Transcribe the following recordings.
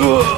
Ugh!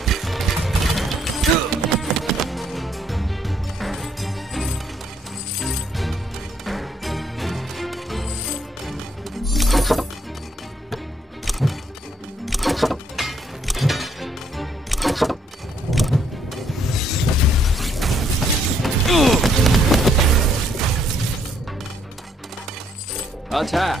Attack!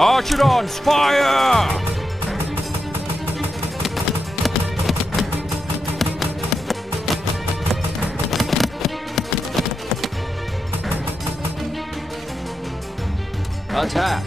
Archidons, fire! Attack!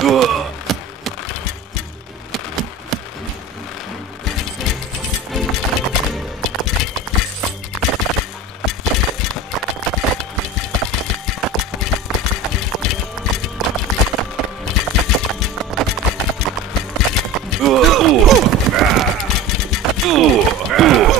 Ugh.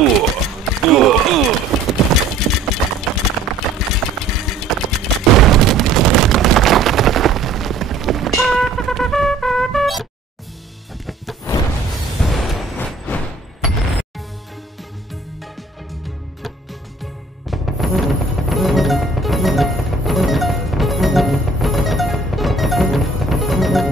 Ooh.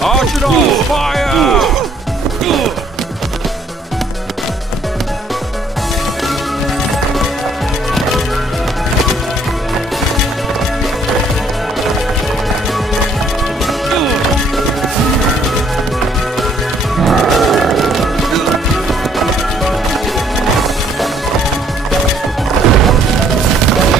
Archidon, fire!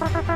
Thank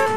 you.